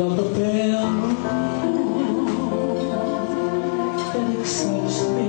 But the bell that me,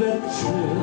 that you.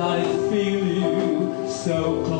I feel you so close.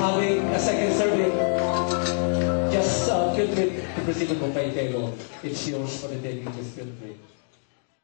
having a second serving. Just uh, feel free to present the It's yours for the taking. Just feel free.